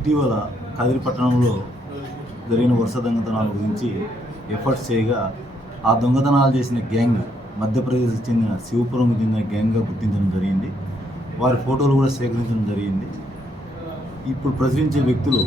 ఇటీవల కదిరి పట్టణంలో జరిగిన వరుస దొంగతనాల గురించి ఎఫర్ట్స్ చేయగా ఆ దొంగతనాలు చేసిన గ్యాంగ్ మధ్యప్రదేశ్కి చెందిన శివపురంకు చెందిన గ్యాంగ్గా గుర్తించడం జరిగింది. వారి ఫోటోలు కూడా సేకరించడం జరిగింది. ఇప్పుడు ప్రచురించే వ్యక్తులు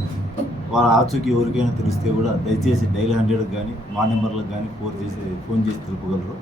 వారి ఆచూకీ ఎవరికైనా తెలిస్తే కూడా దయచేసి డైలీ హండ్రెడ్కి కానీ మా నెంబర్లకు కానీ ఫోన్ చేసి ఫోన్ చేసి తెలుపగలరు.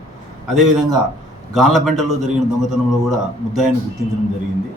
అదేవిధంగా గాన్లపెంటలో జరిగిన దొంగతనంలో కూడా ముద్దాయిని గుర్తించడం జరిగింది.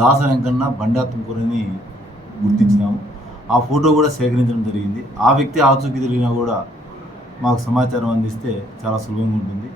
దాస వెంకన్న బండా తుంకూరని గుర్తించినాము ఆ ఫోటో కూడా సేకరించడం జరిగింది. ఆ వ్యక్తి ఆచూకీ తెలిగినా కూడా మాకు సమాచారం అందిస్తే చాలా సులభంగా ఉంటుంది.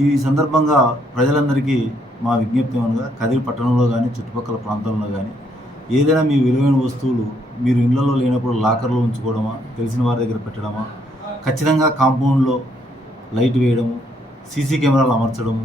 ఈ సందర్భంగా ప్రజలందరికీ మా విజ్ఞప్తి అనగా కదిరి పట్టణంలో కానీ చుట్టుపక్కల ప్రాంతంలో కానీ ఏదైనా మీ విలువైన వస్తువులు మీరు ఇళ్ళలో లేనప్పుడు లాకర్లో ఉంచుకోవడమా తెలిసిన వారి దగ్గర పెట్టడమా ఖచ్చితంగా కాంపౌండ్లో లైట్ వేయడము సీసీ కెమెరాలు అమర్చడము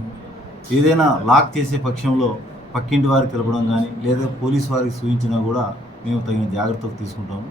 ఏదైనా లాక్ చేసే పక్షంలో పక్కింటి వారికి తెలపడం కానీ లేదా పోలీస్ వారికి సూచించినా కూడా మేము తగిన జాగ్రత్తలు తీసుకుంటాము.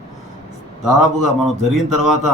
దాదాపుగా మనం జరిగిన తర్వాత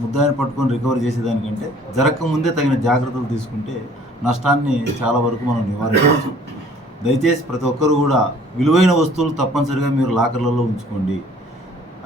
ముద్దాయిని పట్టుకొని రికవరీ చేసేదానికంటే జరగకముందే తగిన జాగ్రత్తలు తీసుకుంటే నష్టాన్ని చాలా వరకు మనం నివారించవచ్చు. దయచేసి ప్రతి ఒక్కరు కూడా విలువైన వస్తువులు తప్పనిసరిగా మీరు లాకర్లలో ఉంచుకోండి.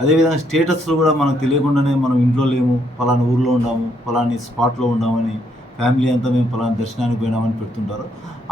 అదేవిధంగా స్టేటస్లు కూడా మనకు తెలియకుండానే మనం ఇంట్లో లేము ఫలాని ఊర్లో ఉన్నాము ఫలాని స్పాట్లో ఉన్నామని ఫ్యామిలీ అంతా మేము ఫలాని దర్శనానికి పోయినామని పెడుతుంటారు.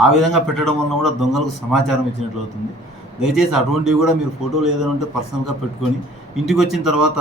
ఆ విధంగా పెట్టడం వల్ల కూడా దొంగలకు సమాచారం ఇచ్చినట్లు అవుతుంది. దయచేసి అటువంటివి కూడా మీరు ఫోటోలు ఏదైనా ఉంటే పర్సనల్గా పెట్టుకొని ఇంటికి వచ్చిన తర్వాత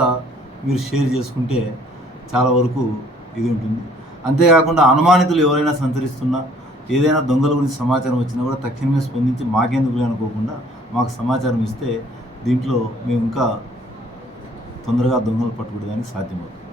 మీరు షేర్ చేసుకుంటే చాలా వరకు ఇది ఉంటుంది. అంతేకాకుండా అనుమానితులు ఎవరైనా సంచరిస్తున్నా ఏదైనా దొంగల గురించి సమాచారం వచ్చినా కూడా తక్షణమే స్పందించి మాకెందుకు అనుకోకుండా మాకు సమాచారం ఇస్తే దీంట్లో మేము ఇంకా తొందరగా దొంగలు పట్టుకోవడానికి సాధ్యమవుతుంది.